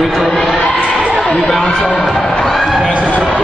free throw. Rebound. Pass it